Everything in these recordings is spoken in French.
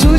tout.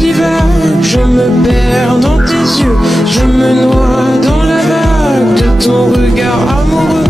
Je me perds dans tes yeux, je me noie dans la vague de ton regard amoureux.